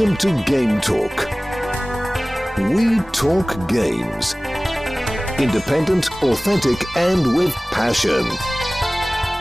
Welcome to Game Talk. We talk games. Independent, authentic, and with passion.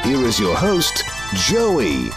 Here is your host, Joey.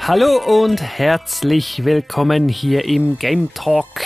Hallo und herzlich willkommen hier im Game Talk.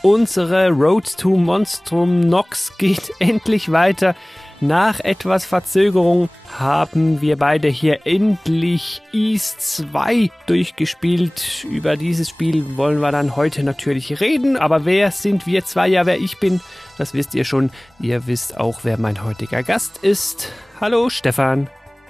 Unsere Road to Monstrum Nox geht endlich weiter. Nach etwas Verzögerung haben wir beide hier endlich East 2 durchgespielt. Über dieses Spiel wollen wir dann heute natürlich reden. Aber wer sind wir zwei? Ja, wer ich bin, das wisst ihr schon. Ihr wisst auch, wer mein heutiger Gast ist. Hallo, Stefan.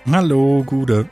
Hallo, Gude.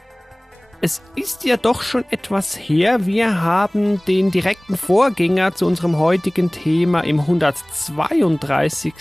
Es ist ja doch schon etwas her. Wir haben den direkten Vorgänger zu unserem heutigen Thema im 132.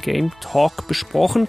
Game Talk besprochen.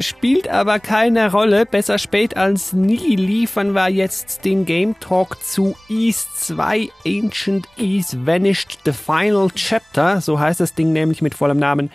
Spielt aber keine Rolle. Besser spät als nie liefern wir jetzt den Game Talk zu East 2 Ancient East Vanished The Final Chapter. So heißt das Ding nämlich mit vollem Namen.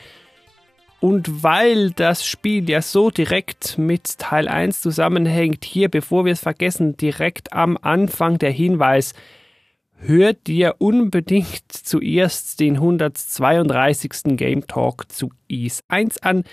Und weil das Spiel ja so direkt mit Teil 1 zusammenhängt, hier, bevor wir es vergessen, direkt am Anfang der Hinweis, hört dir unbedingt zuerst den 132. Game Talk zu Ease 1 an,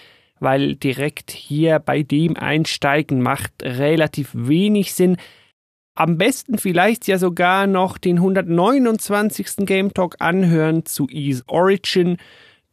weil direkt hier bei dem Einsteigen macht relativ wenig Sinn. Am besten vielleicht ja sogar noch den 129. Game Talk anhören zu Ease Origin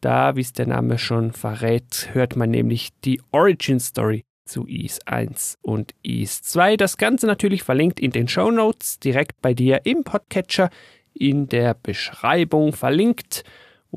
da, wie es der Name schon verrät, hört man nämlich die Origin Story zu Ease 1 und Ease 2. Das Ganze natürlich verlinkt in den Show Notes, direkt bei dir im Podcatcher, in der Beschreibung verlinkt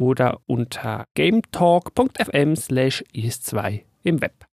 oder unter gametalk.fm slash ease2 im Web.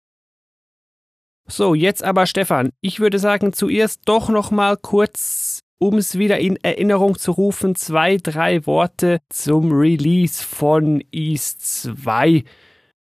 So, jetzt aber Stefan, ich würde sagen, zuerst doch noch mal kurz um es wieder in Erinnerung zu rufen, zwei, drei Worte zum Release von East 2.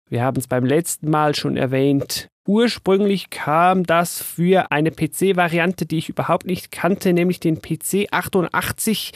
Wir haben es beim letzten Mal schon erwähnt. Ursprünglich kam das für eine PC-Variante, die ich überhaupt nicht kannte, nämlich den PC 88.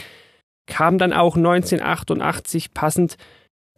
Kam dann auch 1988 passend.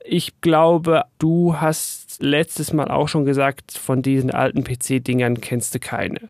Ich glaube, du hast letztes Mal auch schon gesagt, von diesen alten PC-Dingern kennst du keine.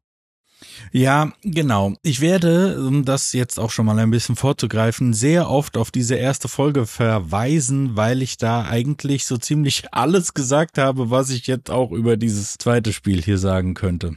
Ja, genau. Ich werde, um das jetzt auch schon mal ein bisschen vorzugreifen, sehr oft auf diese erste Folge verweisen, weil ich da eigentlich so ziemlich alles gesagt habe, was ich jetzt auch über dieses zweite Spiel hier sagen könnte.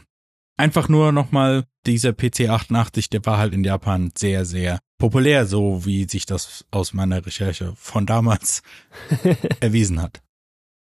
Einfach nur nochmal, dieser PC 88, der war halt in Japan sehr, sehr populär, so wie sich das aus meiner Recherche von damals erwiesen hat.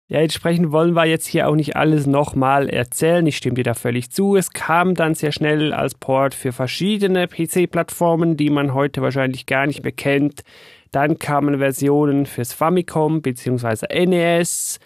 Ja, entsprechend wollen wir jetzt hier auch nicht alles nochmal erzählen. Ich stimme dir da völlig zu. Es kam dann sehr schnell als Port für verschiedene PC-Plattformen, die man heute wahrscheinlich gar nicht mehr kennt. Dann kamen Versionen fürs Famicom bzw. NES.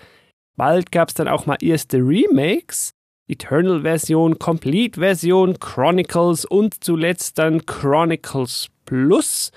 Bald gab es dann auch mal erste Remakes. Eternal-Version, Complete-Version, Chronicles und zuletzt dann Chronicles Plus.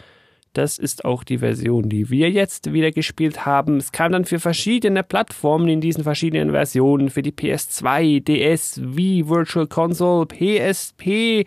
Das ist auch die Version, die wir jetzt wieder gespielt haben. Es kam dann für verschiedene Plattformen in diesen verschiedenen Versionen. Für die PS2, DS, Wii, Virtual Console, PSP.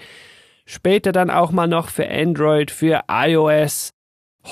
Später dann auch mal noch für Android, für iOS.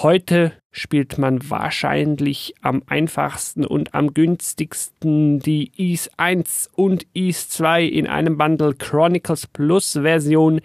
Heute spielt man wahrscheinlich am einfachsten und am günstigsten die Ease 1 und Ease 2 in einem Bundle Chronicles Plus Version,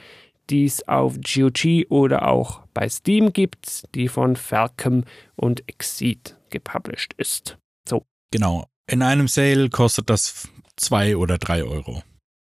die es auf GOG oder auch bei Steam gibt, die von Falcom und Exceed gepublished ist. So. Genau. In einem Sale kostet das zwei oder drei Euro.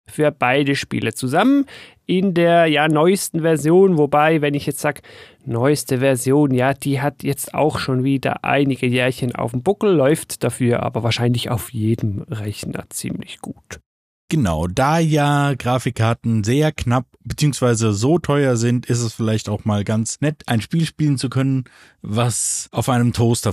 Für beide Spiele zusammen in der ja neuesten Version, wobei, wenn ich jetzt sage, neueste Version, ja, die hat jetzt auch schon wieder einige Jährchen auf dem Buckel, läuft dafür aber wahrscheinlich auf jedem Rechner ziemlich gut. Genau, da ja Grafikkarten sehr knapp beziehungsweise so teuer sind, ist es vielleicht auch mal ganz nett, ein Spiel spielen zu können, was auf einem Toaster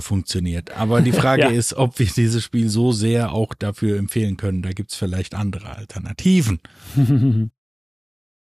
funktioniert. Aber die Frage ja. ist, ob wir dieses Spiel so sehr auch dafür empfehlen können. Da gibt's vielleicht andere Alternativen.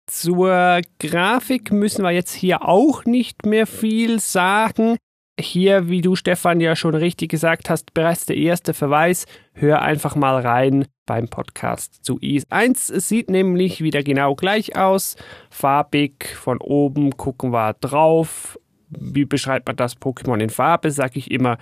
Zur Grafik müssen wir jetzt hier auch nicht mehr viel sagen hier, wie du Stefan ja schon richtig gesagt hast, bereits der erste Verweis. Hör einfach mal rein beim Podcast zu Ease 1. Es sieht nämlich wieder genau gleich aus. Farbig von oben gucken wir drauf. Wie beschreibt man das Pokémon in Farbe? Sag ich immer.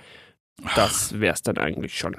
Das wär's dann eigentlich schon.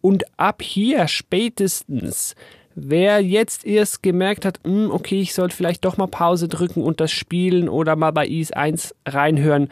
Und ab hier spätestens Wer jetzt erst gemerkt hat, hm, okay, ich sollte vielleicht doch mal Pause drücken und das spielen oder mal bei Ease 1 reinhören,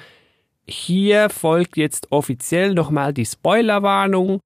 hier folgt jetzt offiziell nochmal die Spoilerwarnung.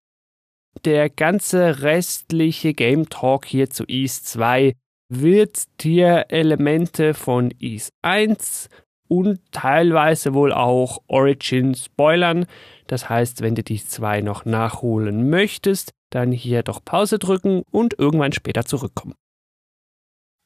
Der ganze restliche Game Talk hier zu Ease 2 wird dir Elemente von Ease 1 und teilweise wohl auch Origin spoilern. Das heißt, wenn du die zwei noch nachholen möchtest, dann hier doch Pause drücken und irgendwann später zurückkommen.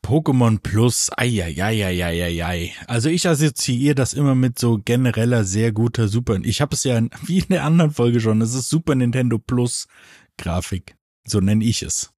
Pokémon Plus, eieieiei. Also ich assoziiere das immer mit so genereller sehr guter Super. Ich habe es ja wie in der anderen Folge schon. Es ist Super Nintendo Plus Grafik. So nenne ich es.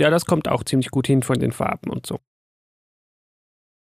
Ja, das kommt auch ziemlich gut hin von den Farben und so.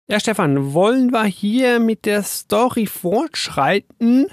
Ja, Stefan, wollen wir hier mit der Story fortschreiten?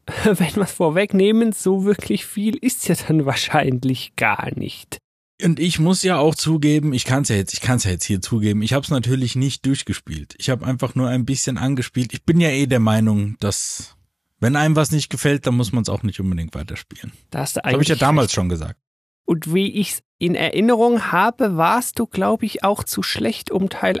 wenn wir es vorwegnehmen, so wirklich viel ist ja dann wahrscheinlich gar nicht. Und ich muss ja auch zugeben, ich kann es ja jetzt, ich kann es ja jetzt hier zugeben, ich habe es natürlich nicht durchgespielt. Ich habe einfach nur ein bisschen angespielt. Ich bin ja eh der Meinung, dass wenn einem was nicht gefällt, dann muss man es auch nicht unbedingt weiterspielen. Das habe ich ja damals recht. schon gesagt. Und wie ich es in Erinnerung habe, warst du, glaube ich, auch zu schlecht, um Teil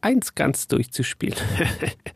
1 ganz durchzuspielen.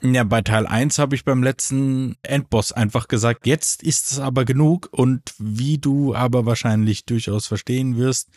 Ja, bei Teil 1 habe ich beim letzten Endboss einfach gesagt, jetzt ist es aber genug und wie du aber wahrscheinlich durchaus verstehen wirst,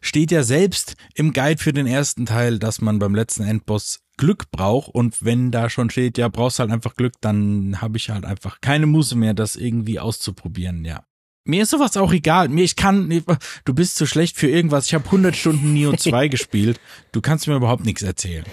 steht ja selbst im Guide für den ersten Teil, dass man beim letzten Endboss Glück braucht und wenn da schon steht, ja, brauchst halt einfach Glück, dann habe ich halt einfach keine Muße mehr, das irgendwie auszuprobieren, ja. Mir ist sowas auch egal. Mir, ich kann, du bist zu schlecht für irgendwas. Ich habe 100 Stunden Neo 2 gespielt. Du kannst mir überhaupt nichts erzählen.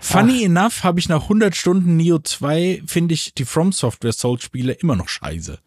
Funny Ach. enough habe ich nach 100 Stunden Neo 2, finde ich die From Software Soul Spiele immer noch scheiße.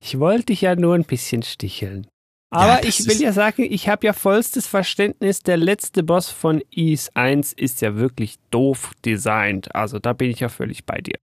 Ich wollte dich ja nur ein bisschen sticheln. Aber ja, ich will ja sagen, ich habe ja vollstes Verständnis, der letzte Boss von Ease 1 ist ja wirklich doof designt. Also da bin ich ja völlig bei dir.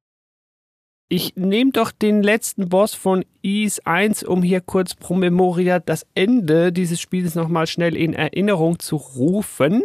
Ich nehme doch den letzten Boss von Ease 1, um hier kurz pro Memoria das Ende dieses Spiels nochmal schnell in Erinnerung zu rufen.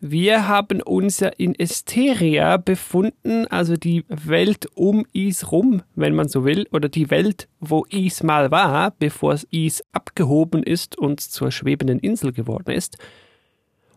Wir haben uns ja in Esteria befunden, also die Welt um Is rum, wenn man so will, oder die Welt, wo Is mal war, bevor Is abgehoben ist und zur schwebenden Insel geworden ist.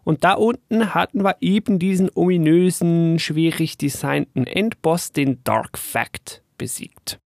Und da unten hatten wir eben diesen ominösen, schwierig designten Endboss, den Dark Fact, besiegt.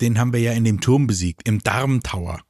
Den haben wir ja in dem Turm besiegt, im Darmtower.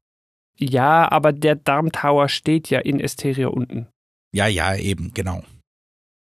Ja, aber der Darmtower steht ja in Esteria unten. Ja, ja, eben, genau.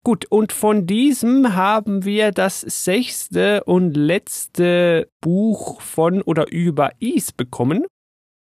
Gut, und von diesem haben wir das sechste und letzte Buch von oder über Is bekommen.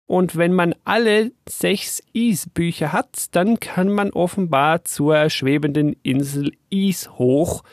Und wenn man alle sechs Is-Bücher hat, dann kann man offenbar zur schwebenden Insel Is hoch,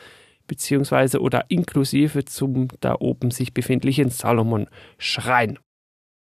beziehungsweise oder inklusive zum da oben sich befindlichen Salomon-Schrein.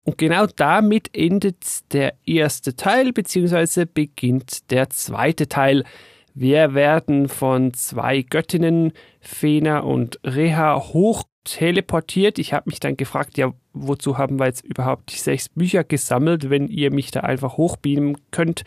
Und genau damit endet der erste Teil, beziehungsweise beginnt der zweite Teil. Wir werden von zwei Göttinnen, Fena und Reha, hoch teleportiert. Ich habe mich dann gefragt, ja, wozu haben wir jetzt überhaupt die sechs Bücher gesammelt, wenn ihr mich da einfach hochbeamen könnt?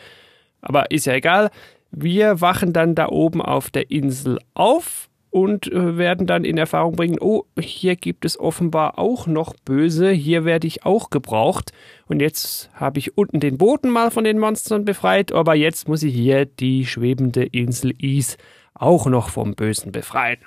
Aber ist ja egal. Wir wachen dann da oben auf der Insel auf und äh, werden dann in Erfahrung bringen, oh, hier gibt es offenbar auch noch Böse, hier werde ich auch gebraucht. Und jetzt habe ich unten den Boden mal von den Monstern befreit, aber jetzt muss ich hier die schwebende Insel Is auch noch vom Bösen befreien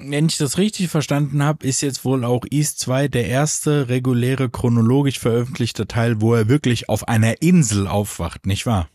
wenn ich das richtig verstanden habe, ist jetzt wohl auch East 2 der erste reguläre chronologisch veröffentlichte Teil, wo er wirklich auf einer Insel aufwacht, nicht wahr?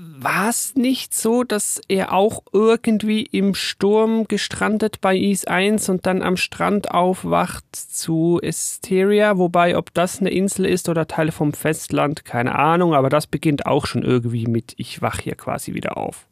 War es nicht so, dass er auch irgendwie im Sturm gestrandet bei Is 1 und dann am Strand aufwacht zu Esteria? Wobei, ob das eine Insel ist oder Teil vom Festland, keine Ahnung, aber das beginnt auch schon irgendwie mit Ich wach hier quasi wieder auf.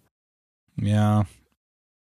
Ja,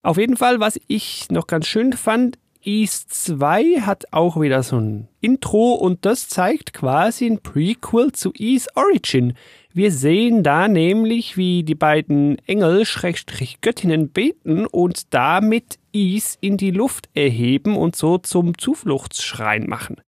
auf jeden Fall, was ich noch ganz schön fand, East 2 hat auch wieder so ein Intro und das zeigt quasi ein Prequel zu East Origin. Wir sehen da nämlich, wie die beiden Engel Schrägstrich Göttinnen beten und damit Is in die Luft erheben und so zum Zufluchtsschrein machen.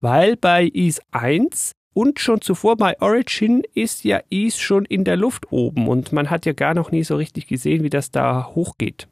Weil bei Is 1 und schon zuvor bei Origin ist ja Is schon in der Luft oben und man hat ja gar noch nie so richtig gesehen, wie das da hochgeht.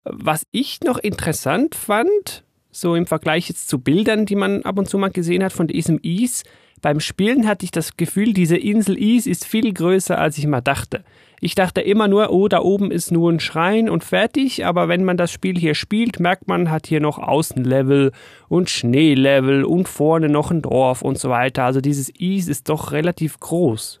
Was ich noch interessant fand, so im Vergleich jetzt zu Bildern, die man ab und zu mal gesehen hat von diesem Ease, beim Spielen hatte ich das Gefühl, diese Insel Is ist viel größer, als ich mal dachte. Ich dachte immer nur, oh, da oben ist nur ein Schrein und fertig, aber wenn man das Spiel hier spielt, merkt man, hat hier noch Außenlevel und Schneelevel und vorne noch ein Dorf und so weiter. Also dieses Is ist doch relativ groß.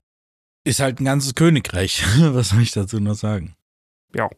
Ist halt ein ganzes Königreich. Was soll ich dazu noch sagen? Ja.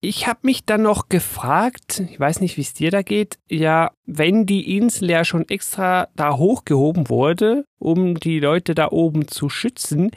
Ich habe mich dann noch gefragt, ich weiß nicht, wie es dir da geht, ja, wenn die Insel ja schon extra da hochgehoben wurde, um die Leute da oben zu schützen,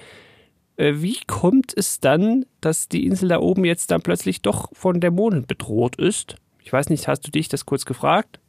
äh, wie kommt es dann, dass die Insel da oben jetzt dann plötzlich doch von Dämonen bedroht ist? Ich weiß nicht, hast du dich das kurz gefragt?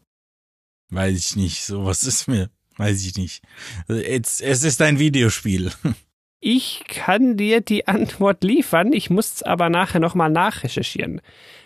Weiß ich nicht, sowas ist mir, weiß ich nicht. Es, es ist ein Videospiel. Ich kann dir die Antwort liefern, ich muss es aber nachher nochmal nachrecherchieren.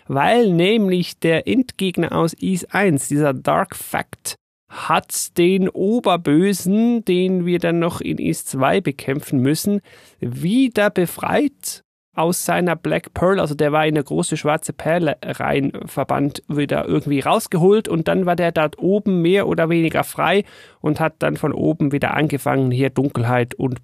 Weil nämlich der Endgegner aus Is 1, dieser Dark Fact, hat den Oberbösen, den wir dann noch in Is 2 bekämpfen müssen, wieder befreit aus seiner Black Pearl, also der war in eine große schwarze Perle rein verbannt, wieder irgendwie rausgeholt und dann war der dort oben mehr oder weniger frei und hat dann von oben wieder angefangen, hier Dunkelheit und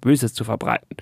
Böses zu verbreiten.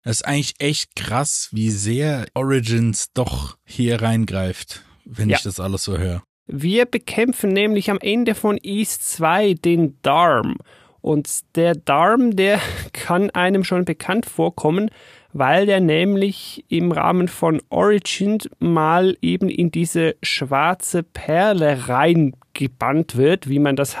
Das ist eigentlich echt krass, wie sehr Origins doch hier reingreift, wenn ja. ich das alles so höre. Wir bekämpfen nämlich am Ende von East 2 den Darm. Und der Darm, der kann einem schon bekannt vorkommen, weil der nämlich im Rahmen von Origin mal eben in diese schwarze Perle reingebannt wird, wie man das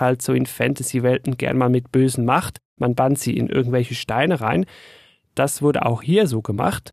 halt so in Fantasy-Welten gern mal mit Bösen macht. Man bannt sie in irgendwelche Steine rein. Das wurde auch hier so gemacht.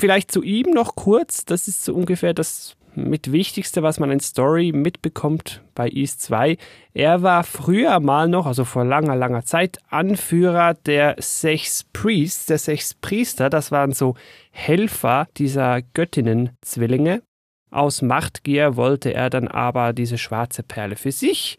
Vielleicht zu ihm noch kurz, das ist so ungefähr das mit Wichtigste, was man in Story mitbekommt bei East 2. Er war früher mal noch, also vor langer, langer Zeit, Anführer der Sechs Priests, der Sechs Priester. Das waren so Helfer dieser Göttinnen-Zwillinge. Aus Machtgier wollte er dann aber diese schwarze Perle für sich.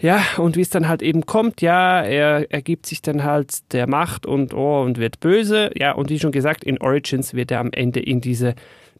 Ja, und wie es dann halt eben kommt, ja, er ergibt sich dann halt der Macht und oh, und wird böse. Ja, und wie schon gesagt, in Origins wird er am Ende in diese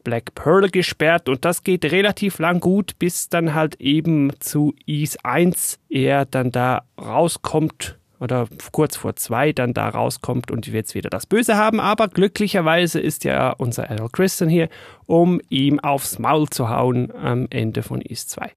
Black Pearl gesperrt und das geht relativ lang gut, bis dann halt eben zu Ease 1 er dann da rauskommt oder kurz vor zwei dann da rauskommt und jetzt wieder das Böse haben. Aber glücklicherweise ist ja unser Al Christian hier, um ihm aufs Maul zu hauen am Ende von East 2.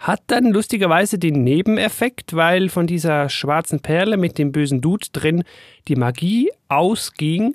Hat dann lustigerweise den Nebeneffekt, weil von dieser schwarzen Perle mit dem bösen Dude drin die Magie ausging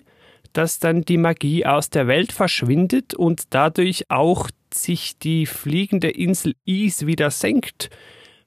dass dann die Magie aus der Welt verschwindet und dadurch auch sich die fliegende Insel Is wieder senkt,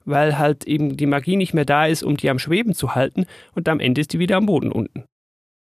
weil halt eben die Magie nicht mehr da ist, um die am Schweben zu halten und am Ende ist die wieder am Boden unten.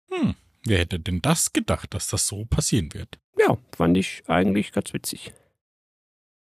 Hm, wer hätte denn das gedacht, dass das so passieren wird? Ja, fand ich eigentlich ganz witzig.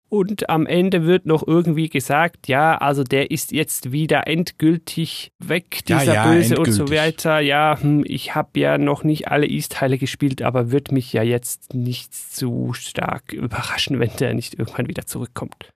Und am Ende wird noch irgendwie gesagt, ja, also der ist jetzt wieder endgültig weg, dieser ja, ja, Böse endgültig. und so weiter. Ja, hm, ich habe ja noch nicht alle East-Teile gespielt, aber wird mich ja jetzt nicht zu stark überraschen, wenn der nicht irgendwann wieder zurückkommt.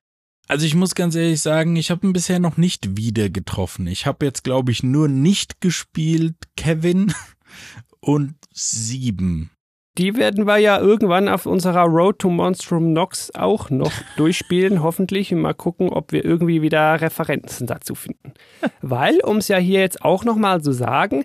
Also ich muss ganz ehrlich sagen, ich habe ihn bisher noch nicht wieder getroffen. Ich habe jetzt, glaube ich, nur nicht gespielt Kevin und sieben die werden wir ja irgendwann auf unserer Road to Monstrum Nox auch noch durchspielen, hoffentlich, und mal gucken, ob wir irgendwie wieder Referenzen dazu finden. Weil, um es ja hier jetzt auch nochmal zu sagen,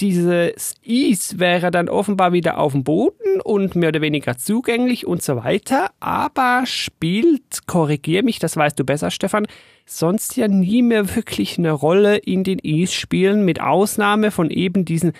dieses Ease wäre dann offenbar wieder auf dem Boden und mehr oder weniger zugänglich und so weiter, aber spielt, korrigier mich, das weißt du besser, Stefan, sonst ja nie mehr wirklich eine Rolle in den Ease-Spielen, mit Ausnahme von eben diesen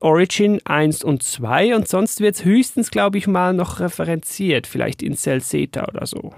Origin 1 und 2 und sonst wird es höchstens, glaube ich, mal noch referenziert, vielleicht in Celceta oder so.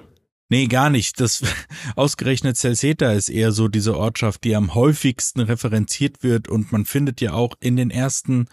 Nee, gar nicht. Das ausgerechnet Celceta ist eher so diese Ortschaft, die am häufigsten referenziert wird und man findet ja auch in den ersten,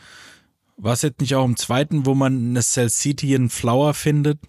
was jetzt nicht auch im zweiten, wo man eine Celcetian Flower findet.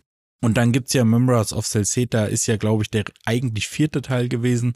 Und dann gibt's ja Memoirs of Celceta, ist ja, glaube ich, der eigentlich vierte Teil gewesen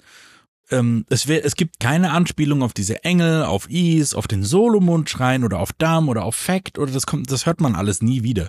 ähm, es, wär, es gibt keine Anspielung auf diese Engel, auf Is, auf den Solomon-Schrein oder auf Dam oder auf Fact oder das kommt, das hört man alles nie wieder.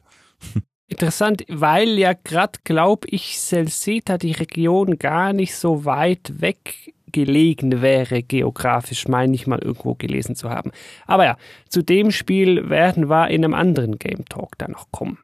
Interessant, weil ja gerade, glaube ich, Celceta, die Region, gar nicht so weit weg gelegen wäre, geografisch, meine ich mal irgendwo gelesen zu haben. Aber ja, zu dem Spiel werden wir in einem anderen Game Talk dann noch kommen.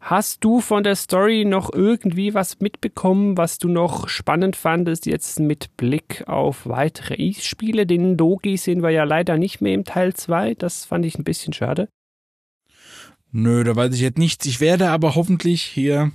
Hast du von der Story noch irgendwie was mitbekommen, was du noch spannend fandest, jetzt mit Blick auf weitere E-Spiele? Den Dogi sehen wir ja leider nicht mehr im Teil 2. Das fand ich ein bisschen schade. Nö, da weiß ich jetzt nichts. Ich werde aber hoffentlich hier,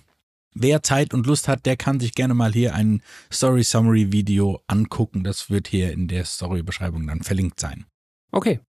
wer Zeit und Lust hat, der kann sich gerne mal hier ein Story Summary Video angucken. Das wird hier in der Story-Beschreibung dann verlinkt sein. Okay,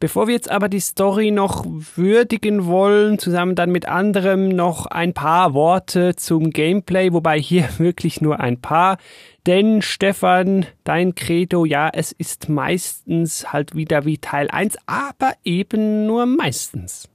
Bevor wir jetzt aber die Story noch würdigen wollen, zusammen dann mit anderem noch ein paar Worte zum Gameplay, wobei hier wirklich nur ein paar. Denn Stefan, dein Credo, ja, es ist meistens halt wieder wie Teil 1, aber eben nur meistens.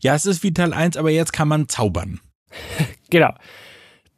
Ja, es ist wie Teil 1, aber jetzt kann man zaubern. genau.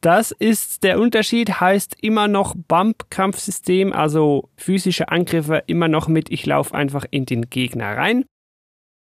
Das ist der Unterschied, heißt immer noch Bump-Kampfsystem, also physische Angriffe immer noch mit, ich laufe einfach in den Gegner rein.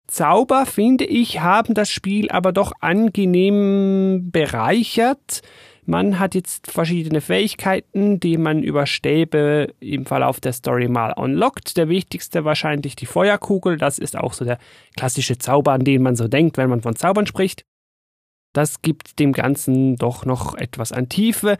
Zauber, finde ich, haben das Spiel aber doch angenehm bereichert. Man hat jetzt verschiedene Fähigkeiten, die man über Stäbe im Verlauf der Story mal unlockt. Der wichtigste wahrscheinlich die Feuerkugel. Das ist auch so der klassische Zauber, an den man so denkt, wenn man von Zaubern spricht. Das gibt dem Ganzen doch noch etwas an Tiefe,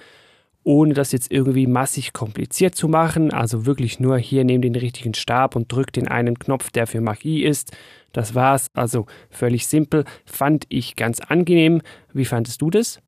ohne das jetzt irgendwie massig kompliziert zu machen. Also wirklich nur hier nehmt den richtigen Stab und drückt den einen Knopf, der für Magie ist. Das war's. Also völlig simpel. Fand ich ganz angenehm. Wie fandest du das?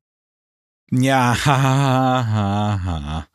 Ja, ha, ha, ha,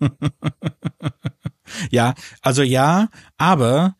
ja, also ja, aber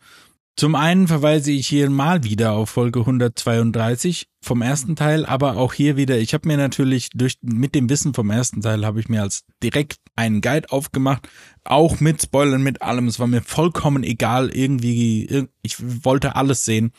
zum einen verweise ich hier mal wieder auf Folge 132 vom ersten Teil, aber auch hier wieder, ich habe mir natürlich durch mit dem Wissen vom ersten Teil habe ich mir als direkt einen Guide aufgemacht, auch mit Spoilern, mit allem. Es war mir vollkommen egal, irgendwie, ich wollte alles sehen.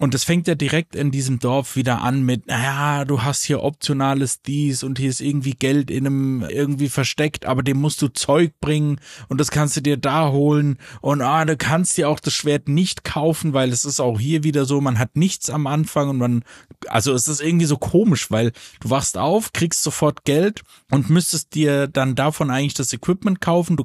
Und es fängt ja direkt in diesem Dorf wieder an mit, naja, du hast hier optionales dies und hier ist irgendwie Geld in einem irgendwie versteckt, aber dem musst du Zeug bringen und das kannst du dir da holen und ah, du kannst dir auch das Schwert nicht kaufen, weil es ist auch hier wieder so, man hat nichts am Anfang und man, also es ist irgendwie so komisch, weil du wachst auf, kriegst sofort Geld und müsstest dir dann davon eigentlich das Equipment kaufen, du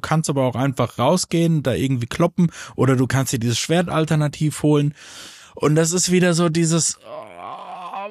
kannst aber auch einfach rausgehen, da irgendwie kloppen oder du kannst dir dieses Schwert alternativ holen. Und das ist wieder so dieses, oh,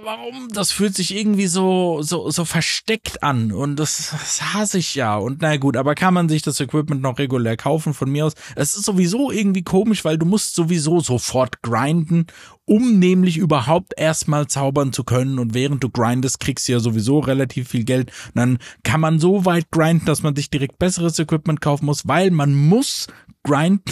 warum? Das fühlt sich irgendwie so, so, so versteckt an. Und das, das hasse ich ja. Und na gut, aber kann man sich das Equipment noch regulär kaufen von mir aus? Es ist sowieso irgendwie komisch, weil du musst sowieso sofort grinden, um nämlich überhaupt erstmal zaubern zu können. Und während du grindest, kriegst du ja sowieso relativ viel Geld. Und dann kann man so weit grinden, dass man sich direkt besseres Equipment kaufen muss, weil man muss grinden,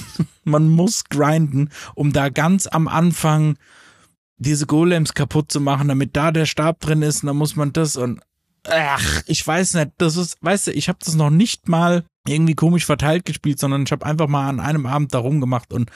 man muss grinden, um da ganz am Anfang diese Golems kaputt zu machen, damit da der Stab drin ist, und dann muss man das und ach, ich weiß nicht, das ist, weißt du, ich habe das noch nicht mal irgendwie komisch verteilt gespielt, sondern ich habe einfach mal an einem Abend da rumgemacht und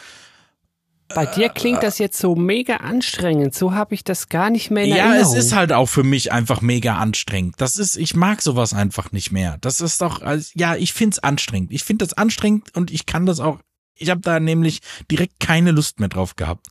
bei dir klingt das jetzt so mega anstrengend. So habe ich das gar nicht mehr in ja, Erinnerung. Ja, es ist halt auch für mich einfach mega anstrengend. Das ist, ich mag sowas einfach nicht mehr. Das ist doch, also, ja, ich find's anstrengend. Ich find das anstrengend und ich kann das auch. Ich habe da nämlich direkt keine Lust mehr drauf gehabt.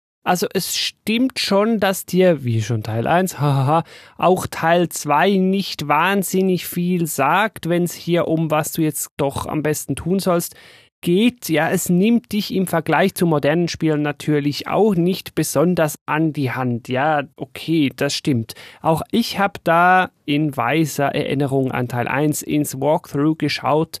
Also es stimmt schon, dass dir, wie schon Teil 1, hahaha, auch Teil 2 nicht wahnsinnig viel sagt, wenn es hier um was du jetzt doch am besten tun sollst geht, ja, es nimmt dich im Vergleich zu modernen Spielen natürlich auch nicht besonders an die Hand. Ja, okay, das stimmt. Auch ich habe da in weiser Erinnerung an Teil 1 ins Walkthrough geschaut,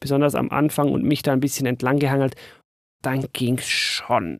besonders am Anfang und mich da ein bisschen entlang gehangelt. Dann ging's schon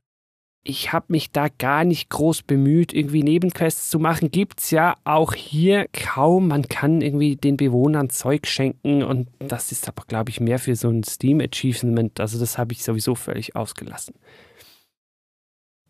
ich habe mich da gar nicht groß bemüht, irgendwie Nebenquests zu machen. Gibt's ja auch hier kaum. Man kann irgendwie den Bewohnern Zeug schenken und das ist aber, glaube ich, mehr für so ein Steam Achievement. Also das habe ich sowieso völlig ausgelassen.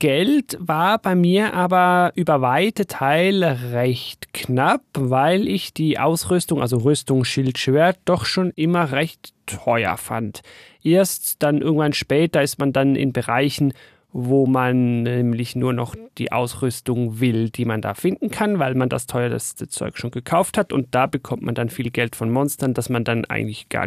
Geld war bei mir aber über weite Teile recht knapp, weil ich die Ausrüstung, also Rüstung, Schild, Schwert, doch schon immer recht teuer fand. Erst dann irgendwann später ist man dann in Bereichen, wo man nämlich nur noch die Ausrüstung will, die man da finden kann, weil man das teuerste Zeug schon gekauft hat und da bekommt man dann viel Geld von Monstern, das man dann eigentlich gar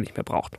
nicht mehr braucht.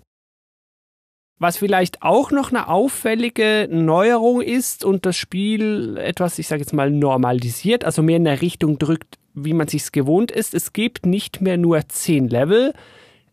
Was vielleicht auch noch eine auffällige Neuerung ist und das Spiel etwas, ich sage jetzt mal, normalisiert, also mehr in der Richtung drückt, wie man sich's gewohnt ist. Es gibt nicht mehr nur 10 Level,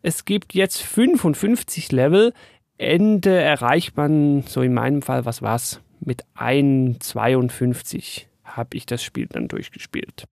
es gibt jetzt 55 Level. Ende erreicht man, so in meinem Fall, was war's? Mit 1,52 habe ich das Spiel dann durchgespielt.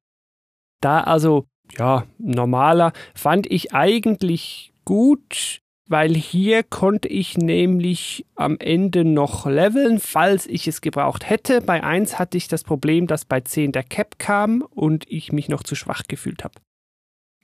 Da also, ja, normaler fand ich eigentlich gut, weil hier konnte ich nämlich am Ende noch leveln, falls ich es gebraucht hätte. Bei 1 hatte ich das Problem, dass bei 10 der Cap kam und ich mich noch zu schwach gefühlt habe.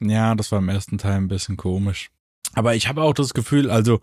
Ja, das war im ersten Teil ein bisschen komisch. Aber ich habe auch das Gefühl, also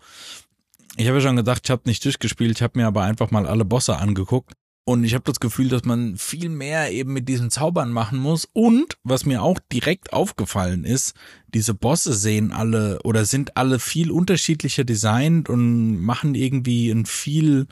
ich habe ja schon gesagt, ich habe nicht durchgespielt, ich habe mir aber einfach mal alle Bosse angeguckt. Und ich habe das Gefühl, dass man viel mehr eben mit diesen Zaubern machen muss. Und was mir auch direkt aufgefallen ist, diese Bosse sehen alle oder sind alle viel unterschiedlicher designt und machen irgendwie ein viel,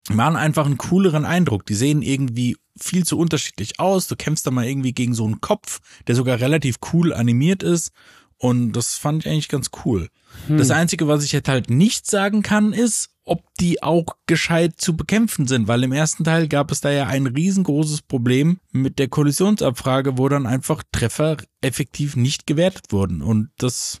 machen einfach einen cooleren Eindruck. Die sehen irgendwie viel zu unterschiedlich aus. Du kämpfst da mal irgendwie gegen so einen Kopf, der sogar relativ cool animiert ist. Und das fand ich eigentlich ganz cool. Hm. Das Einzige, was ich jetzt halt nicht sagen kann, ist, ob die auch gescheit zu bekämpfen sind, weil im ersten Teil gab es da ja ein riesengroßes Problem mit der Kollisionsabfrage, wo dann einfach Treffer effektiv nicht gewertet wurden. Und das.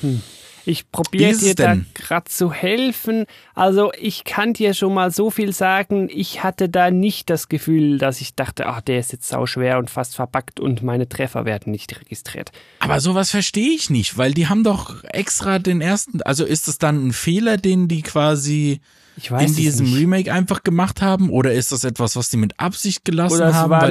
Hm. Ich probiere dir da gerade zu helfen. Also ich kann dir schon mal so viel sagen, ich hatte da nicht das Gefühl, dass ich dachte, ach, der ist jetzt sau schwer und fast verbackt und meine Treffer werden nicht registriert. Aber sowas verstehe ich nicht, weil die haben doch extra den ersten, also ist das dann ein Fehler, den die quasi in diesem Remake einfach gemacht haben? Oder ist das etwas, was die mit Absicht gelassen oder haben? Oder es war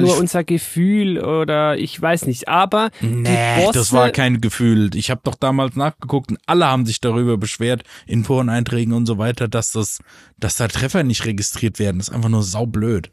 nur unser Gefühl oder ich weiß nicht. Aber nee, Bosse, das war kein Gefühl. Ich habe doch damals nachgeguckt und alle haben sich darüber beschwert in Foreneinträgen und so weiter, dass das, dass da Treffer nicht registriert werden. Das ist einfach nur saublöd.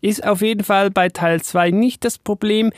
Ist auf jeden Fall bei Teil 2 nicht das Problem.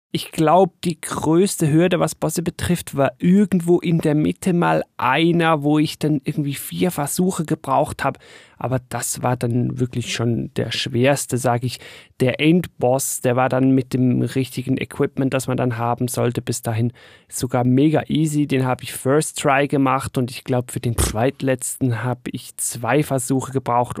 Ich glaube, die größte Hürde, was Bosse betrifft, war irgendwo in der Mitte mal einer, wo ich dann irgendwie vier Versuche gebraucht habe. Aber das war dann wirklich schon der schwerste, sage ich. Der Endboss, der war dann mit dem richtigen Equipment, das man dann haben sollte, bis dahin sogar mega easy. Den habe ich First Try gemacht und ich glaube, für den zweitletzten habe ich zwei Versuche gebraucht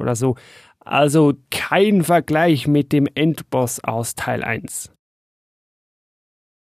oder so. Also kein Vergleich mit dem Endboss aus Teil 1.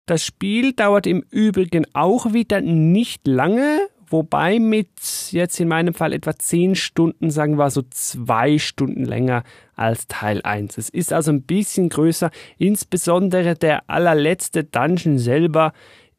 Das Spiel dauert im Übrigen auch wieder nicht lange, wobei mit jetzt in meinem Fall etwa 10 Stunden, sagen wir so zwei Stunden länger als Teil 1. Es ist also ein bisschen größer, insbesondere der allerletzte Dungeon selber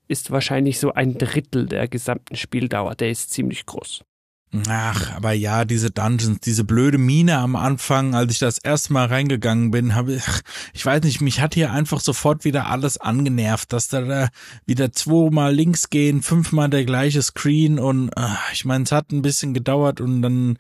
ist wahrscheinlich so ein Drittel der gesamten Spieldauer, der ist ziemlich groß. Ach, aber ja, diese Dungeons, diese blöde Mine am Anfang, als ich das erste Mal reingegangen bin, habe ich, ich weiß nicht, mich hat hier einfach sofort wieder alles angenervt, dass da, da wieder zweimal links gehen, fünfmal der gleiche Screen und ach, ich meine, es hat ein bisschen gedauert und dann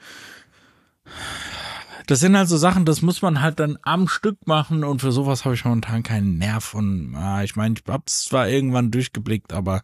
das sind halt so Sachen, das muss man halt dann am Stück machen und für sowas habe ich momentan keinen Nerv und ah, ich meine, ich hab's zwar irgendwann durchgeblickt, aber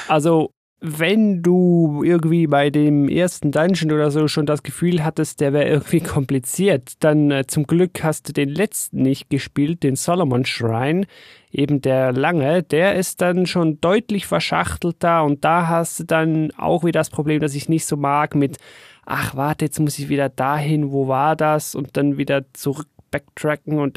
also wenn du irgendwie bei dem ersten Dungeon oder so schon das Gefühl hattest, der wäre irgendwie kompliziert, dann äh, zum Glück hast du den letzten nicht gespielt, den Solomon Shrine, eben der lange, der ist dann schon deutlich verschachtelter und da hast du dann auch wieder das Problem, das ich nicht so mag mit ach warte, jetzt muss ich wieder dahin, wo war das? Und dann wieder zurück backtracken und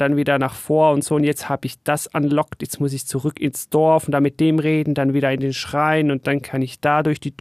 dann wieder nach vor und so. Und jetzt habe ich das unlocked. Jetzt muss ich zurück ins Dorf und da mit dem reden, dann wieder in den Schrein und dann kann ich da durch die.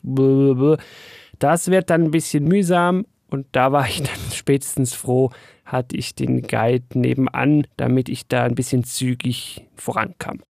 Das wird dann ein bisschen mühsam und da war ich dann spätestens froh, hatte ich den Guide nebenan, damit ich da ein bisschen zügig vorankam.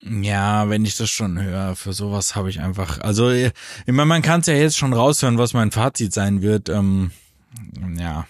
Ja, wenn ich das schon höre, für sowas habe ich einfach, also ich meine, man kann es ja jetzt schon raushören, was mein Fazit sein wird. Ähm, ja,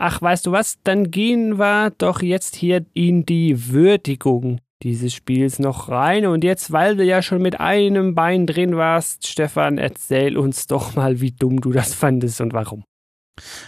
Ach, weißt du was? Dann gehen wir doch jetzt hier in die Würdigung dieses Spiels noch rein. Und jetzt, weil du ja schon mit einem Bein drin warst, Stefan, erzähl uns doch mal, wie dumm du das fandest und warum.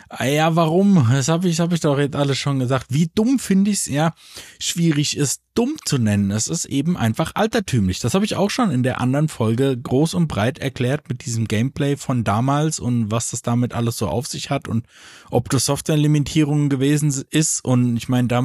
Ah ja, warum? Das habe ich, hab ich doch jetzt alles schon gesagt. Wie dumm finde ich es? Ja, schwierig ist dumm zu nennen. Es ist eben einfach altertümlich. Das habe ich auch schon in der anderen Folge groß und breit erklärt mit diesem Gameplay von damals und was das damit alles so auf sich hat und ob das Software-Limitierungen gewesen ist. Und ich meine, da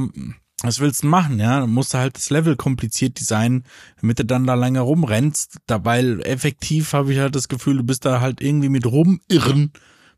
was willst du machen, ja? Du musst halt das Level kompliziert designen, damit du dann da lange rumrennst. Dabei effektiv habe ich halt das Gefühl, du bist da halt irgendwie mit rumirren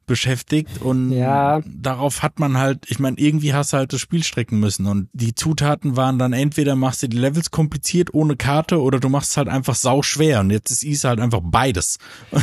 beschäftigt und ja. darauf hat man halt, ich meine, irgendwie hast du halt das Spiel strecken müssen und die Zutaten waren dann entweder machst du die Levels kompliziert ohne Karte oder du machst es halt einfach sau schwer und jetzt ist es halt einfach beides.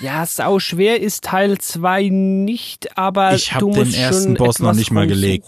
Ja, sau schwer ist Teil 2 nicht, aber ich habe den ersten Boss noch nicht mal gelegt.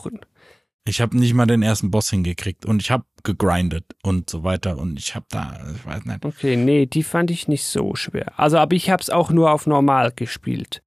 Ich habe nicht mal den ersten Boss hingekriegt und ich habe gegrindet und so weiter und ich habe da, ich weiß nicht. Okay, nee, die fand ich nicht so schwer. Also, aber ich habe es auch nur auf normal gespielt.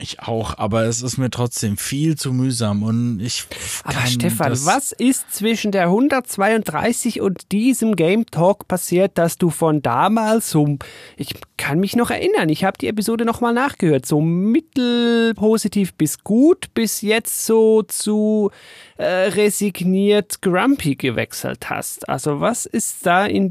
Ich auch, aber es ist mir trotzdem viel zu mühsam und ich. Aber Stefan, was ist zwischen der 132 und diesem Game Talk passiert, dass du von damals so, ich kann mich noch erinnern, ich habe die Episode nochmal nachgehört, so mittelpositiv bis gut, bis jetzt so zu äh, resigniert grumpy gewechselt hast. Also was ist da in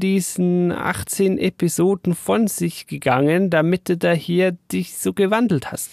diesen 18 Episoden von sich gegangen, damit du da hier dich so gewandelt hast?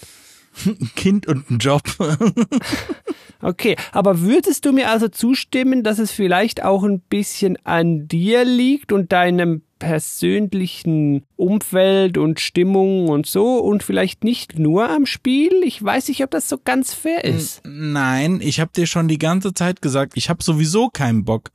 Ein Kind und ein Job. okay, aber würdest du mir also zustimmen, dass es vielleicht auch ein bisschen an dir liegt und deinem persönlichen Umfeld und Stimmung und so und vielleicht nicht nur am Spiel? Ich weiß nicht, ob das so ganz fair ist. Nein, ich habe dir schon die ganze Zeit gesagt, ich habe sowieso keinen Bock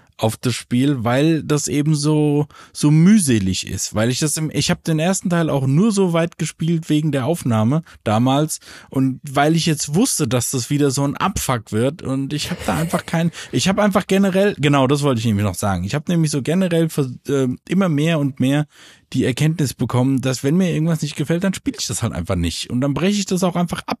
auf das Spiel, weil das eben so so mühselig ist, weil ich das im ich habe den ersten Teil auch nur so weit gespielt wegen der Aufnahme damals und weil ich jetzt wusste, dass das wieder so ein Abfuck wird und ich habe da einfach kein ich habe einfach generell genau, das wollte ich nämlich noch sagen. Ich habe nämlich so generell für, äh, immer mehr und mehr die Erkenntnis bekommen, dass wenn mir irgendwas nicht gefällt, dann spiele ich das halt einfach nicht und dann breche ich das auch einfach ab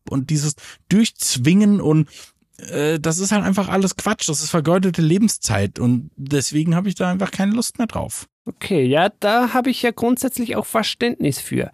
und dieses durchzwingen und äh, das ist halt einfach alles Quatsch. Das ist vergeudete Lebenszeit und deswegen habe ich da einfach keine Lust mehr drauf. Okay, ja, da habe ich ja grundsätzlich auch Verständnis für.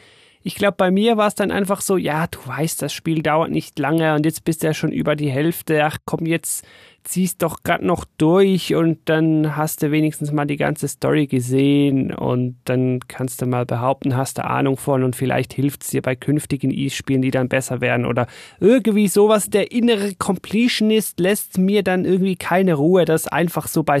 Ich glaube, bei mir war es dann einfach so, ja, du weißt, das Spiel dauert nicht lange und jetzt bist du ja schon über die Hälfte. Ach komm, jetzt ziehst doch gerade noch durch und dann hast du wenigstens mal die ganze Story gesehen und dann kannst du mal behaupten, hast du Ahnung von und vielleicht hilft es dir bei künftigen E-Spielen, die dann besser werden oder irgendwie sowas. Der innere Completionist lässt mir dann irgendwie keine Ruhe, das einfach so bei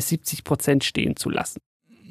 70 Prozent stehen zu lassen.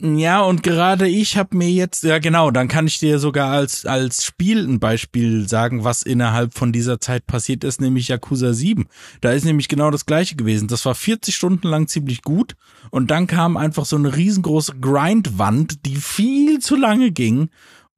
Ja, und gerade ich habe mir jetzt, ja genau, dann kann ich dir sogar als, als Spiel ein Beispiel sagen, was innerhalb von dieser Zeit passiert ist, nämlich Yakuza 7. Da ist nämlich genau das gleiche gewesen. Das war 40 Stunden lang ziemlich gut und dann kam einfach so eine riesengroße Grindwand, die viel zu lange ging.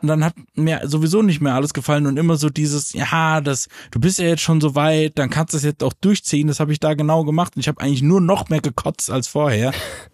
Und dann hat mir sowieso nicht mehr alles gefallen und immer so dieses, ja, das, du bist ja jetzt schon so weit, dann kannst du es jetzt auch durchziehen. Das habe ich da genau gemacht. Und ich habe eigentlich nur noch mehr gekotzt als vorher.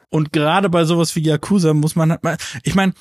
Und gerade bei sowas wie Yakuza muss man halt mal, ich meine,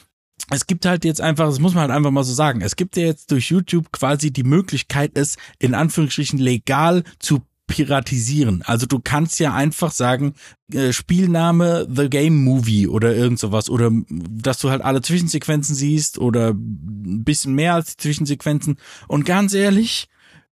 es gibt halt jetzt einfach, das muss man halt einfach mal so sagen, es gibt ja jetzt durch YouTube quasi die Möglichkeit, es in Anführungsstrichen legal zu piratisieren. Also du kannst ja einfach sagen, äh, Spielname The Game Movie oder irgend sowas oder dass du halt alle Zwischensequenzen siehst oder ein bisschen mehr als die Zwischensequenzen. Und ganz ehrlich,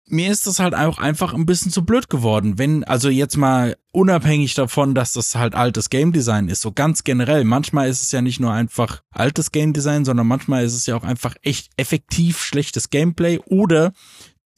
mir ist das halt auch einfach ein bisschen zu blöd geworden. Wenn, also jetzt mal unabhängig davon, dass das halt altes Game Design ist, so ganz generell. Manchmal ist es ja nicht nur einfach altes Game Design, sondern manchmal ist es ja auch einfach echt effektiv schlechtes Gameplay oder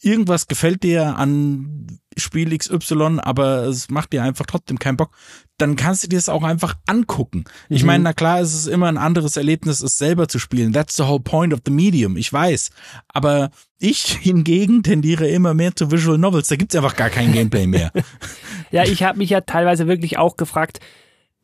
irgendwas gefällt dir an Spiel XY, aber es macht dir einfach trotzdem keinen Bock, dann kannst du dir es auch einfach angucken. Ich mhm. meine, na klar, es ist immer ein anderes Erlebnis, es selber zu spielen. That's the whole point of the medium, ich weiß. Aber ich hingegen tendiere immer mehr zu Visual Novels. Da gibt's einfach gar kein Gameplay mehr. ja, ich habe mich ja teilweise wirklich auch gefragt,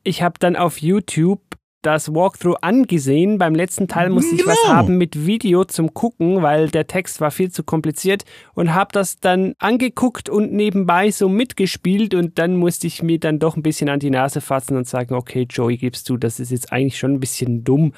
ich habe dann auf YouTube das Walkthrough angesehen. Beim letzten Teil musste ich was genau. haben mit Video zum Gucken, weil der Text war viel zu kompliziert und habe das dann angeguckt und nebenbei so mitgespielt und dann musste ich mir dann doch ein bisschen an die Nase fassen und sagen, okay, Joey, gibst du, das ist jetzt eigentlich schon ein bisschen dumm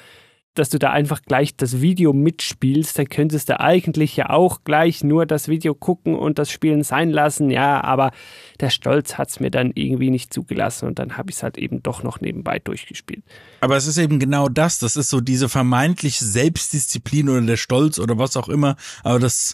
dass du da einfach gleich das Video mitspielst, dann könntest du eigentlich ja auch gleich nur das Video gucken und das Spielen sein lassen. Ja, aber der Stolz hat es mir dann irgendwie nicht zugelassen und dann habe ich es halt eben doch noch nebenbei durchgespielt. Aber es ist eben genau das. Das ist so diese vermeintliche Selbstdisziplin oder der Stolz oder was auch immer. Aber das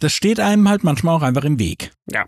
das steht einem halt manchmal auch einfach im Weg. Ja.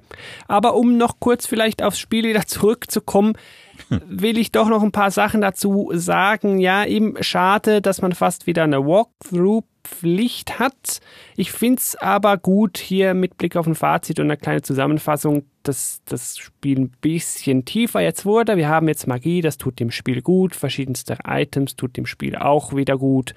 Aber um noch kurz vielleicht aufs Spiel wieder zurückzukommen, will ich doch noch ein paar Sachen dazu sagen. Ja, eben schade, dass man fast wieder eine Walkthrough-Pflicht hat. Ich finde es aber gut, hier mit Blick auf ein Fazit und eine kleine Zusammenfassung, dass das Spiel ein bisschen tiefer jetzt wurde. Wir haben jetzt Magie, das tut dem Spiel gut. Verschiedenste Items tut dem Spiel auch wieder gut.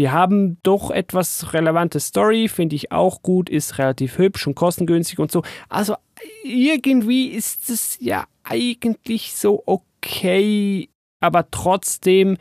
Wir haben doch etwas relevante Story, finde ich auch gut, ist relativ hübsch und kostengünstig und so. Also irgendwie ist es ja eigentlich so okay, aber trotzdem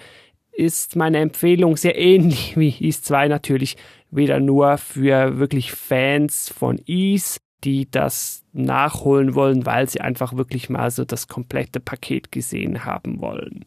ist meine Empfehlung sehr ähnlich wie Ease 2 natürlich wieder nur für wirklich Fans von Ease. die das nachholen wollen, weil sie einfach wirklich mal so das komplette Paket gesehen haben wollen.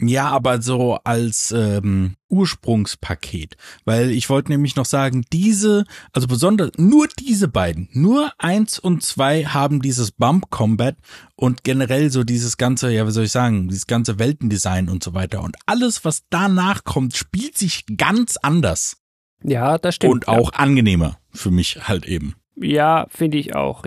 Ja, aber so als ähm, Ursprungspaket. Weil ich wollte nämlich noch sagen, diese, also besonders nur diese beiden, nur eins und zwei haben dieses Bump Combat und generell so dieses ganze, ja, wie soll ich sagen, dieses ganze Weltendesign und so weiter. Und alles, was danach kommt, spielt sich ganz anders. Ja, das stimmt. Und auch ja. angenehmer für mich halt eben. Ja, finde ich auch,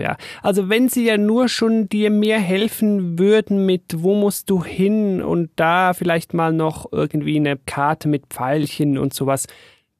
ja. Also wenn sie ja nur schon dir mehr helfen würden mit, wo musst du hin und da vielleicht mal noch irgendwie eine Karte mit Pfeilchen und sowas,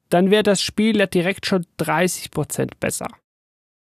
dann wäre das Spiel ja direkt schon 30 Prozent besser.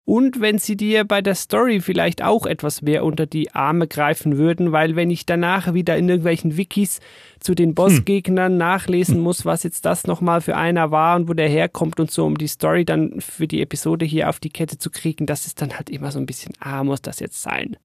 Und wenn sie dir bei der Story vielleicht auch etwas mehr unter die Arme greifen würden, weil wenn ich danach wieder in irgendwelchen Wikis zu den Bossgegnern hm. nachlesen muss, was jetzt das nochmal für einer war und wo der herkommt und so, um die Story dann für die Episode hier auf die Kette zu kriegen, das ist dann halt immer so ein bisschen, ah, muss das jetzt sein?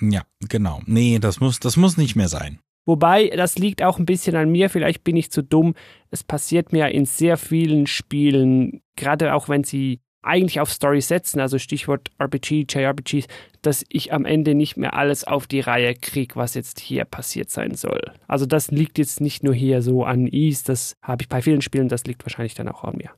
Ja, genau. Nee, das muss, das muss nicht mehr sein. Wobei, das liegt auch ein bisschen an mir, vielleicht bin ich zu dumm. Es passiert mir in sehr vielen Spielen, gerade auch wenn sie eigentlich auf Story setzen, also Stichwort RPG, JRPGs, dass ich am Ende nicht mehr alles auf die Reihe kriege, was jetzt hier passiert sein soll. Also das liegt jetzt nicht nur hier so an Ease, das habe ich bei vielen Spielen, das liegt wahrscheinlich dann auch an mir.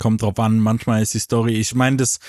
Kommt drauf an, manchmal ist die Story, ich meine, das,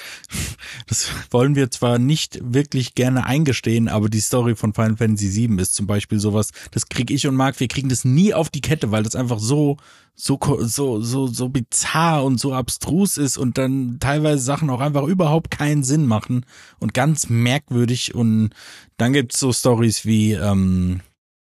das wollen wir zwar nicht wirklich gerne eingestehen, aber die Story von Final Fantasy VII ist zum Beispiel sowas, das kriege ich und Marc, wir kriegen das nie auf die Kette, weil das einfach so, so, so, so, so bizarr und so abstrus ist und dann teilweise Sachen auch einfach überhaupt keinen Sinn machen und ganz merkwürdig und dann gibt's so Stories wie, ähm,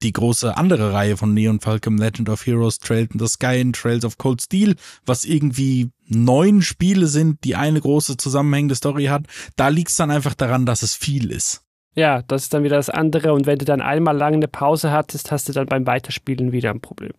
die große andere Reihe von Neon Falcon Legend of Heroes Trails in the Sky und Trails of Cold Steel, was irgendwie neun Spiele sind, die eine große zusammenhängende Story hat. Da liegt es dann einfach daran, dass es viel ist. Ja, das ist dann wieder das andere. Und wenn du dann einmal lang eine Pause hattest, hast du dann beim Weiterspielen wieder ein Problem.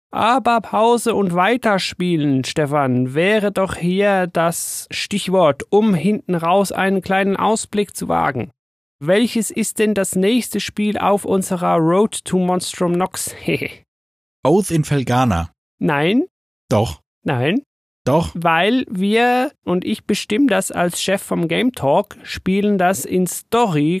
Aber Pause und Weiterspielen, Stefan, wäre doch hier das Stichwort, um hinten raus einen kleinen Ausblick zu wagen. Welches ist denn das nächste Spiel auf unserer Road to Monstrum Nox? Oath in Felgana. Nein. Doch. Nein. Doch. Weil wir, und ich bestimme das als Chef vom Game Talk, spielen das in Story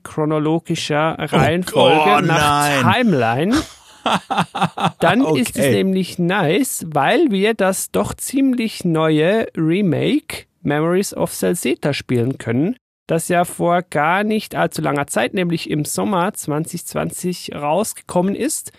chronologischer Reihenfolge oh, nach nein. Timeline. Dann okay. ist es nämlich nice, weil wir das doch ziemlich neue Remake Memories of Celzeta spielen können das ja vor gar nicht allzu langer Zeit, nämlich im Sommer 2020 rausgekommen ist.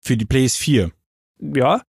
Für die PS4. Ja.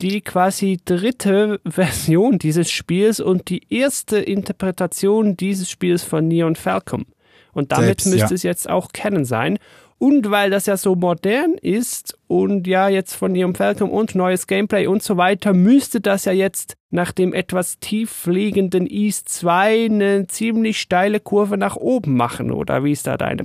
Die quasi dritte Version dieses Spiels und die erste Interpretation dieses Spiels von Neon Falcom. Und damit Selbst, müsste ja. es jetzt auch kennen sein. Und weil das ja so modern ist und ja jetzt von ihrem Falcon und neues Gameplay und so weiter, müsste das ja jetzt nach dem etwas tiefliegenden East 2 eine ziemlich steile Kurve nach oben machen, oder wie ist da deine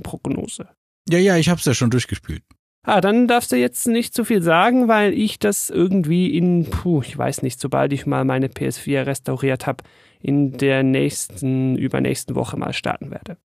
Prognose? Ja, ja, ich hab's ja schon durchgespielt. Ah, dann darfst du jetzt nicht zu viel sagen, weil ich das irgendwie in, puh, ich weiß nicht, sobald ich mal meine PS4 restauriert habe, in der nächsten, übernächsten Woche mal starten werde.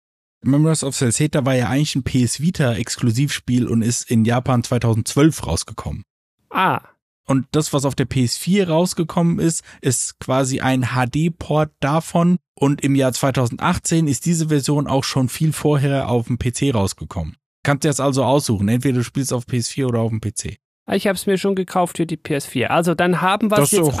Memories of Celceta war ja eigentlich ein PS Vita Exklusivspiel und ist in Japan 2012 rausgekommen. Ah. Und das, was auf der PS4 rausgekommen ist, ist quasi ein HD-Port davon. Und im Jahr 2018 ist diese Version auch schon viel vorher auf dem PC rausgekommen. Kannst du jetzt also aussuchen. Entweder du spielst auf PS4 oder auf dem PC. Ich habe es mir schon gekauft für die PS4. Also dann haben wir es jetzt okay.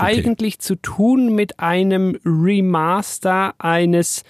eigentlich zu tun mit einem Remaster eines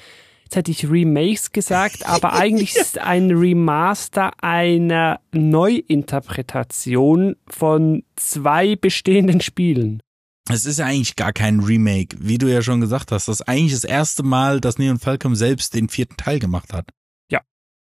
jetzt hätte ich Remakes gesagt, aber eigentlich ist ein Remaster eine Neuinterpretation von zwei bestehenden Spielen. Es ist ja eigentlich gar kein Remake, wie du ja schon gesagt hast. Das ist eigentlich das erste Mal, dass Neon Falcom selbst den vierten Teil gemacht hat. Ja.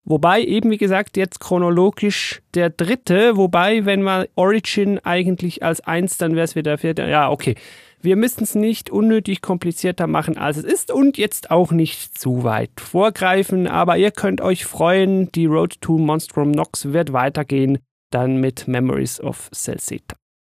Wobei eben, wie gesagt, jetzt chronologisch der dritte, wobei, wenn man Origin eigentlich als eins, dann wäre es wieder der vierte. Ja, okay. Wir müssen es nicht unnötig komplizierter machen, als es ist und jetzt auch nicht zu weit vorgreifen, aber ihr könnt euch freuen, die Road to Monstrum Nox wird weitergehen, dann mit Memories of Celceta.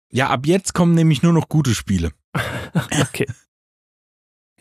Ja, ab jetzt kommen nämlich nur noch gute Spiele. okay.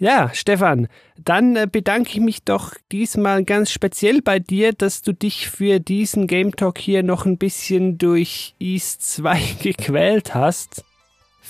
Ja, Stefan, dann äh, bedanke ich mich doch diesmal ganz speziell bei dir, dass du dich für diesen Game Talk hier noch ein bisschen durch East 2 gequält hast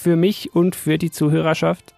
für mich und für die Zuhörerschaft?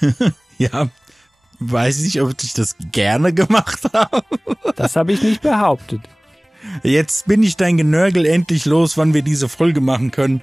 ja, Weiß ich, ob ich das gerne gemacht habe. Das habe ich nicht behauptet. Jetzt bin ich dein Genörgel endlich los, wann wir diese Folge machen können.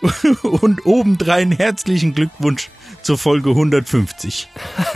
Und obendrein herzlichen Glückwunsch zur Folge 150.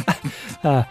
ah,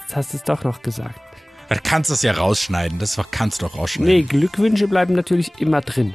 jetzt hast du es doch noch gesagt. Da kannst du es ja rausschneiden. Das kannst du doch rausschneiden. Nee, Glückwünsche bleiben natürlich immer drin.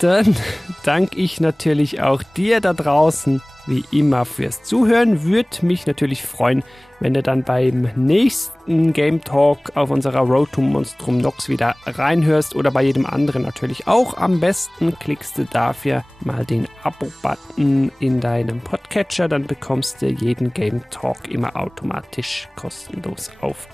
Dann danke ich natürlich auch dir da draußen wie immer fürs Zuhören. Würde mich natürlich freuen, wenn du dann beim nächsten Game Talk auf unserer Road to Monstrum Nox wieder reinhörst oder bei jedem anderen natürlich auch. Am besten klickst du dafür mal den Abo-Button in deinem Podcatcher, dann bekommst du jeden Game Talk immer automatisch kostenlos auf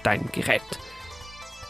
dein Gerät.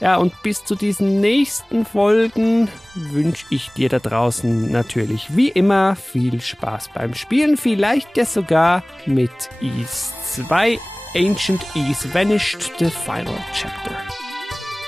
Ja, und bis zu diesen nächsten Folgen wünsche ich dir da draußen natürlich wie immer viel Spaß beim Spielen. Vielleicht ja sogar mit Ease 2 Ancient Ease Vanished, the final chapter.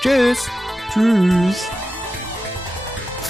Tschüss. Tschüss.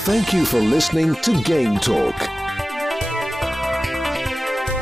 Thank you for listening to Game Talk.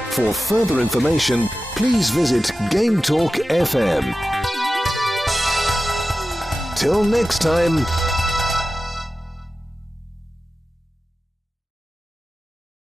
For further information, please visit Game Talk FM. Till next time.